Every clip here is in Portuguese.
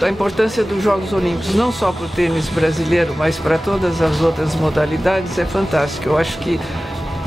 a importância dos Jogos Olímpicos, não só para o tênis brasileiro, mas para todas as outras modalidades, é fantástica. Eu acho que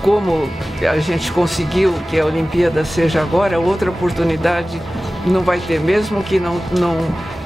como a gente conseguiu que a Olimpíada seja agora, outra oportunidade não vai ter, mesmo que não, não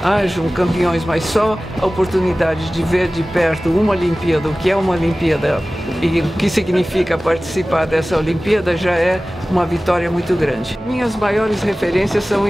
hajam campeões, mas só a oportunidade de ver de perto uma Olimpíada, o que é uma Olimpíada e o que significa participar dessa Olimpíada já é uma vitória muito grande. Minhas maiores referências são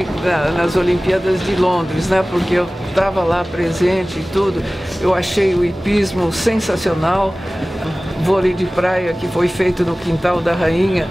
nas Olimpíadas de Londres, né? porque eu estava lá presente e tudo. Eu achei o hipismo sensacional, vôlei de praia que foi feito no quintal da rainha,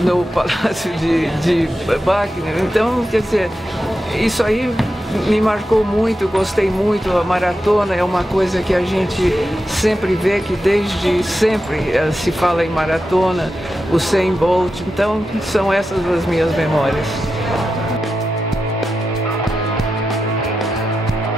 no Palácio de, de Buckingham. Então, quer dizer, isso aí me marcou muito, gostei muito. A maratona é uma coisa que a gente sempre vê que desde sempre uh, se fala em maratona, o 100 Bolt. Então, são essas as minhas memórias.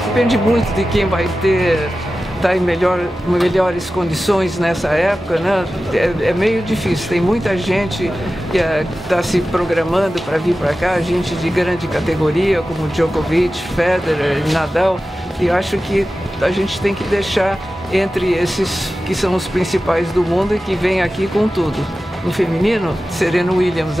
Depende muito de quem vai ter está em melhor, melhores condições nessa época, né? É, é meio difícil. Tem muita gente que está se programando para vir para cá, gente de grande categoria, como Djokovic, Federer, Nadal. E acho que a gente tem que deixar entre esses que são os principais do mundo e que vêm aqui com tudo. No feminino, Serena Williams,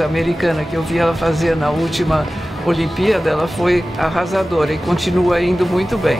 americana, que eu vi ela fazer na última Olimpíada, ela foi arrasadora e continua indo muito bem.